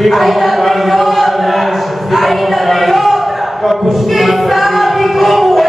Fica tem Vossa outra. Ainda tem outra. Quem sabe como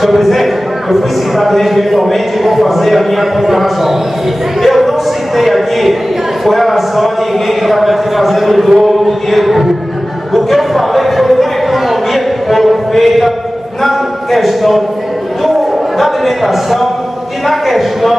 senhor presidente, eu fui citado eventualmente e vou fazer a minha proclamação. Eu não citei aqui com relação a ninguém que estava aqui fazendo dobro do dinheiro público. O que eu falei foi da economia que foi feita na questão do, da alimentação e na questão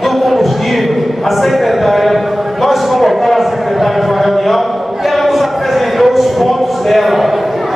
do combustível. A secretária, nós convocamos a secretária para uma reunião e ela nos apresentou os pontos dela.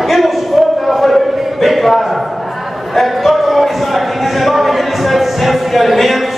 E nos pontos ela foi bem clara. É, economizando aqui 19.700 de alimentos,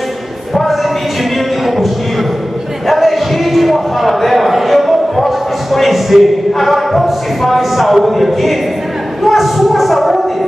quase 20 mil de combustível. É legítimo a fala dela e eu não posso desconhecer. Agora, quando se fala em saúde aqui, não assuma a saúde.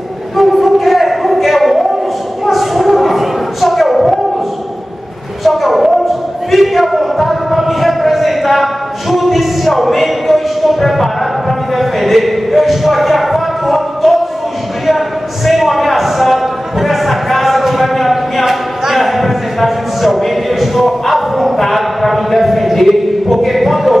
oficialmente eu estou preparado para me defender. Eu estou aqui há quatro anos, todos os dias, sendo ameaçado por essa casa que vai me, me, me representar judicialmente. Eu estou à vontade para me defender, porque quando eu